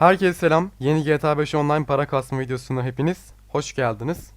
Herkese selam. Yeni GTA 5 Online para kasma videosuna hepiniz hoş geldiniz.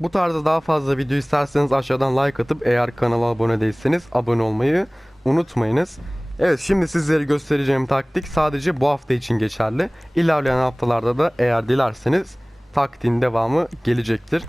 Bu tarzda daha fazla video isterseniz aşağıdan like atıp eğer kanala abone değilseniz abone olmayı unutmayınız. Evet şimdi sizlere göstereceğim taktik sadece bu hafta için geçerli. İlerleyen haftalarda da eğer dilerseniz taktiğin devamı gelecektir.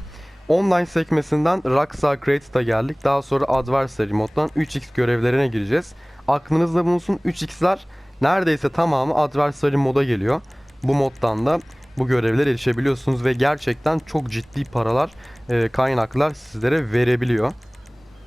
Online sekmesinden Rockstar Created'a geldik. Daha sonra Adversary moddan 3x görevlerine gireceğiz. Aklınızda bulunsun 3x'ler neredeyse tamamı Adversary moda geliyor. Bu moddan da bu görevlere erişebiliyorsunuz ve gerçekten çok ciddi paralar, e, kaynaklar sizlere verebiliyor.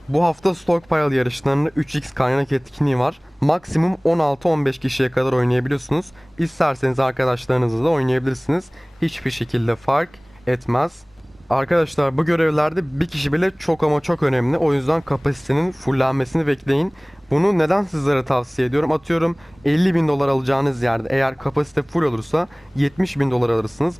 Bu hafta Stockpile yarışlarında 3x kaynak etkinliği var. Maksimum 16-15 kişiye kadar oynayabiliyorsunuz. İsterseniz arkadaşlarınızla da oynayabilirsiniz. Hiçbir şekilde fark etmez. Arkadaşlar bu görevlerde bir kişi bile çok ama çok önemli. O yüzden kapasitenin fullenmesini bekleyin. Bunu neden sizlere tavsiye ediyorum? Atıyorum 50 bin dolar alacağınız yerde eğer kapasite full olursa 70 bin dolar alırsınız.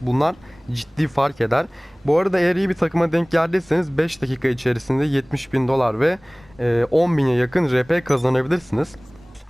Bunlar ciddi fark eder. Bu arada eğer iyi bir takıma denk geldiyseniz 5 dakika içerisinde 70 bin dolar ve e, 10 bine yakın RP kazanabilirsiniz.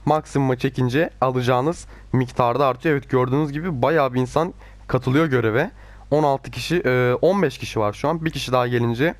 Maksimuma çekince alacağınız miktarda artıyor. Evet gördüğünüz gibi bayağı bir insan katılıyor göreve. 16 kişi, e, 15 kişi var şu an. Bir kişi daha gelince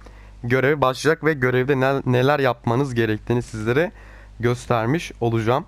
görev başlayacak ve görevde ne- neler yapmanız gerektiğini sizlere göstermiş olacağım.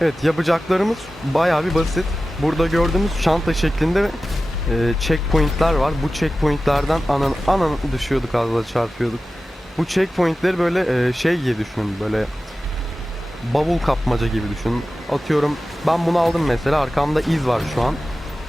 Evet yapacaklarımız bayağı bir basit. Burada gördüğünüz çanta şeklinde e, checkpointler var. Bu checkpointlerden anan anan düşüyorduk az da çarpıyorduk. Bu checkpointleri böyle e, şey gibi düşünün böyle bavul kapmaca gibi düşünün. Atıyorum ben bunu aldım mesela arkamda iz var şu an.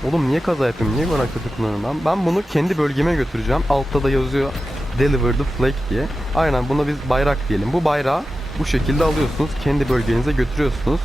Oğlum niye kaza yapayım? Niye bana kötü kullanıyorum ben? Ben bunu kendi bölgeme götüreceğim. Altta da yazıyor Deliver the flag diye. Aynen buna biz bayrak diyelim. Bu bayrağı bu şekilde alıyorsunuz. Kendi bölgenize götürüyorsunuz.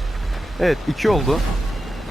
Evet iki oldu.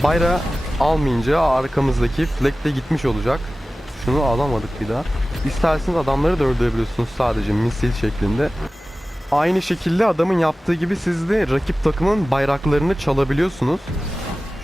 Bayrağı almayınca arkamızdaki flag de gitmiş olacak. Şunu alamadık bir daha. İsterseniz adamları da öldürebiliyorsunuz sadece misil şeklinde. Aynı şekilde adamın yaptığı gibi siz de rakip takımın bayraklarını çalabiliyorsunuz.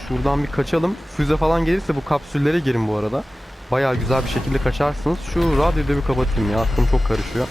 Şuradan bir kaçalım. Füze falan gelirse bu kapsüllere girin bu arada. Bayağı güzel bir şekilde kaçarsınız. Şu radyoyu da bir kapatayım ya. Aklım çok karışıyor.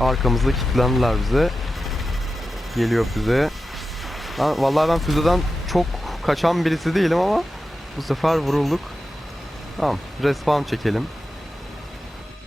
Arkamızda kilitlendiler bize. Geliyor füze. Ha, vallahi ben füzeden çok kaçan birisi değilim ama bu sefer vurulduk. Tamam. Respawn çekelim.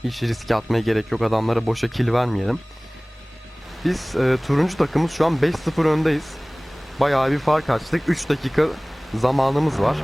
Hiç riske atmaya gerek yok. Adamlara boşa kill vermeyelim. Biz e, turuncu takımız şu an 5-0 öndeyiz. Bayağı bir fark açtık. 3 dakika zamanımız var.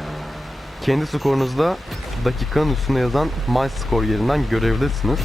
Kendi skorunuzda dakikanın üstünde yazan my score yerinden görebilirsiniz.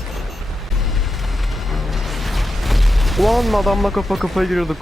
Ulan adamla kafa kafaya giriyorduk.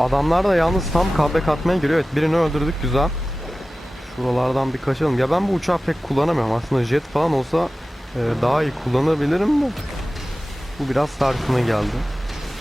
Adamlar da yalnız tam comeback atmaya giriyor. Evet birini öldürdük güzel. Şuralardan bir kaçalım. Ya ben bu uçağı pek kullanamıyorum. Aslında jet falan olsa e, daha iyi kullanabilirim de. Bu biraz tersine geldi.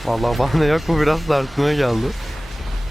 Vallahi bana yok bu biraz tersine geldi.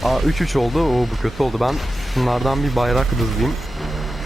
Aa 3-3 oldu. Oo bu kötü oldu. Ben şunlardan bir bayrak hızlayayım.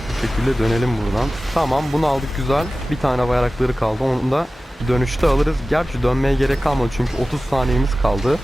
Şu şekilde dönelim buradan. Tamam bunu aldık güzel. Bir tane bayrakları kaldı. Onu da dönüşte alırız. Gerçi dönmeye gerek kalmadı çünkü 30 saniyemiz kaldı.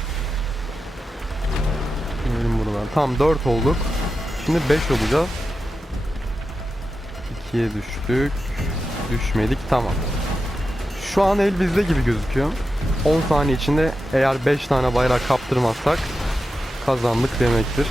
Dönelim buradan. Tamam 4 olduk. Şimdi 5 olacağız. 2'ye düştük. Düşmedik. Tamam. Şu an el bizde gibi gözüküyor. 10 saniye içinde eğer 5 tane bayrak kaptırmazsak kazandık demektir.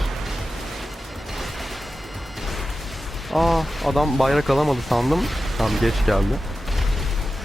Aa adam bayrak alamadı sandım. Tamam geç geldi.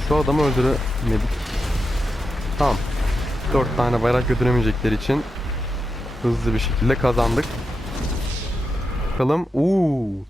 Şu adamı öldüremedik. Tamam. 4 tane bayrak götüremeyecekleri için hızlı bir şekilde kazandık. Bakalım. Uuu.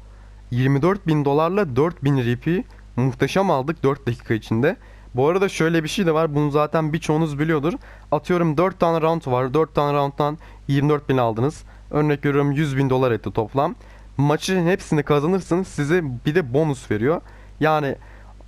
24 bin dolarla 4000 RP muhteşem aldık 4 dakika içinde. Bu arada şöyle bir şey de var. Bunu zaten birçoğunuz biliyordur. Atıyorum 4 tane round var. 4 tane rounddan 24 bin aldınız. Örnek veriyorum 100 bin dolar etti toplam. Maçın hepsini kazanırsanız size bir de bonus veriyor. Yani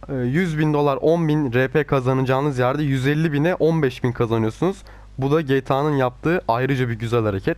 e, 100 bin dolar 10 bin RP kazanacağınız yerde 150 bine 15 bin kazanıyorsunuz. Bu da GTA'nın yaptığı ayrıca bir güzel hareket.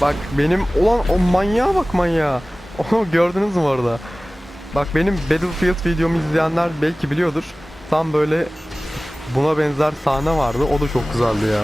Bak benim olan o manyağa bak manyağa. Onu gördünüz mü orada? Bak benim Battlefield videomu izleyenler belki biliyordur. Tam böyle buna benzer sahne vardı. O da çok güzeldi ya.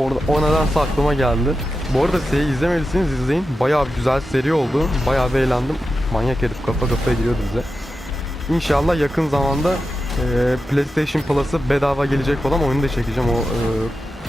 Orada o nedense aklıma geldi. Bu arada seriyi izlemediyseniz izleyin. Bayağı güzel seri oldu. Bayağı bir eğlendim. Manyak herif kafa kafaya giriyordu bize. İnşallah yakın zamanda e, PlayStation Plus'a bedava gelecek olan oyunu da çekeceğim. O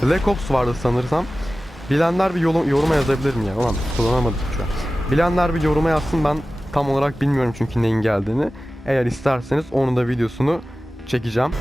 e, Black Ops vardı sanırsam. Bilenler bir yolu- yoruma yazabilir mi ya? Ulan kullanamadık şu an. Bilenler bir yoruma yazsın ben tam olarak bilmiyorum çünkü neyin geldiğini. Eğer isterseniz onun da videosunu çekeceğim.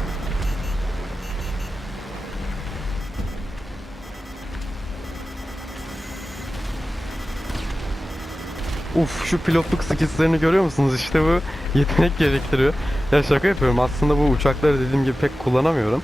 Uf şu pilotluk skillslerini görüyor musunuz? İşte bu yetenek gerektiriyor. Ya şaka yapıyorum. Aslında bu uçakları dediğim gibi pek kullanamıyorum.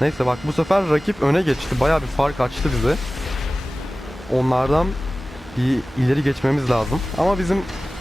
Neyse bak bu sefer rakip öne geçti. Bayağı bir fark açtı bize. Onlardan bir ileri geçmemiz lazım. Ama bizim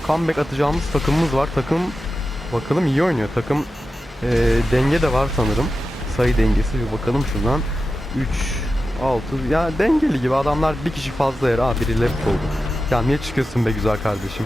comeback atacağımız takımımız var. Takım bakalım iyi oynuyor. Takım eee, denge de var sanırım. Sayı dengesi bir bakalım şuradan. 3 6 ya dengeli gibi adamlar bir kişi fazla yer. Aa biri left oldu. Ya niye çıkıyorsun be güzel kardeşim?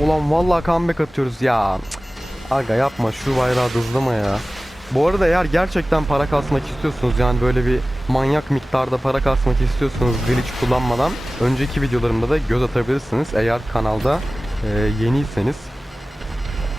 Ulan vallahi comeback atıyoruz ya. Cık. Aga yapma şu bayrağı hızlama ya. Bu arada eğer gerçekten para kasmak istiyorsunuz yani böyle bir manyak miktarda para kasmak istiyorsanız glitch kullanmadan önceki videolarımda da göz atabilirsiniz eğer kanalda e, yeniyseniz.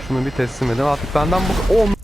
Şunu bir teslim edin. Artık benden bu... Oh!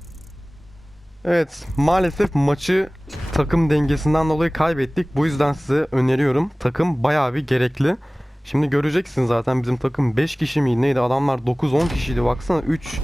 Evet maalesef maçı takım dengesinden dolayı kaybettik. Bu yüzden size öneriyorum. Takım bayağı bir gerekli. Şimdi göreceksin zaten bizim takım 5 kişi miydi neydi? Adamlar 9-10 kişiydi. Baksana 3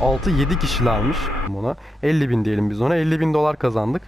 6-7 kişilermiş. Buna 50 bin diyelim biz ona. 50 bin dolar kazandık.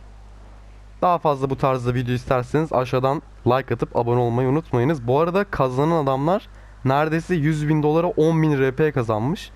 Daha fazla bu tarzda video isterseniz aşağıdan like atıp abone olmayı unutmayınız. Bu arada kazanan adamlar neredeyse 100 bin dolara 10 bin RP kazanmış.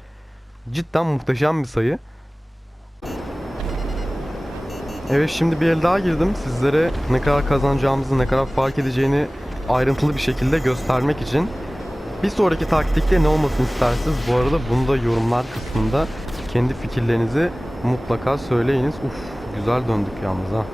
Cidden muhteşem bir sayı Evet şimdi bir el daha girdim sizlere ne kadar kazanacağımızı ne kadar fark edeceğini ayrıntılı bir şekilde göstermek için bir sonraki taktikte ne olmasını istersiniz? Bu arada bunu da yorumlar kısmında kendi fikirlerinizi mutlaka söyleyiniz. Uf güzel döndük yalnız ha.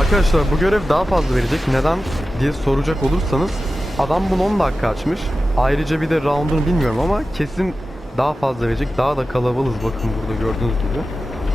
Arkadaşlar bu görev daha fazla verecek. Neden diye soracak olursanız adam bunu 10 dakika açmış. Ayrıca bir de round'unu bilmiyorum ama kesin daha fazla verecek. Daha da kalabalığız bakın burada gördüğünüz gibi.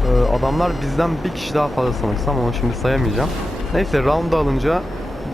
Ee, adamlar bizden bir kişi daha fazla sanırsam ama şimdi sayamayacağım. Neyse round'u alınca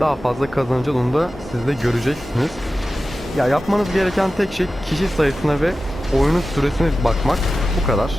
daha fazla kazanacağız onu da siz de göreceksiniz. Ya yapmanız gereken tek şey kişi sayısına ve oyunun süresine bakmak. Bu kadar.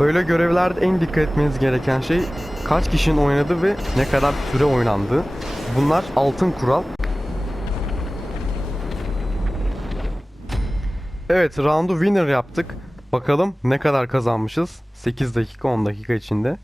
Böyle görevlerde en dikkat etmeniz gereken şey kaç kişinin oynadığı ve ne kadar süre oynandığı. Bunlar altın kural. Evet, roundu winner yaptık. Bakalım ne kadar kazanmışız? 8 dakika 10 dakika içinde.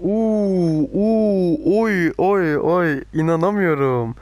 Uuu, uuu, oy, oy, oy, inanamıyorum.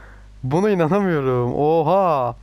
Buna inanamıyorum. Oha.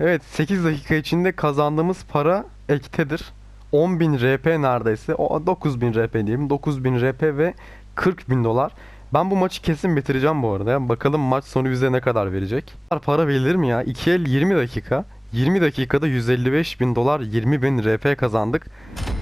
Evet 8 dakika içinde kazandığımız para ektedir. 10.000 RP neredeyse. O 9.000 RP diyelim. 9.000 RP ve 40.000 dolar. Ben bu maçı kesin bitireceğim bu arada. Bakalım maç sonu bize ne kadar verecek. Para verilir mi ya? 2 el 20 dakika. 20 dakikada 155 bin dolar 20 bin RP kazandık.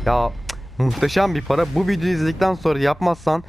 Ya muhteşem bir para. Bu videoyu izledikten sonra yapmazsan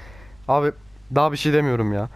abi daha bir şey demiyorum ya.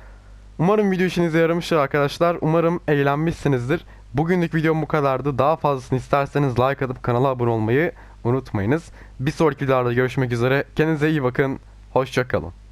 Umarım video işinize yaramıştır arkadaşlar. Umarım eğlenmişsinizdir. Bugünlük videom bu kadardı. Daha fazlasını isterseniz like atıp kanala abone olmayı unutmayınız. Bir sonraki videolarda görüşmek üzere. Kendinize iyi bakın. Hoşçakalın.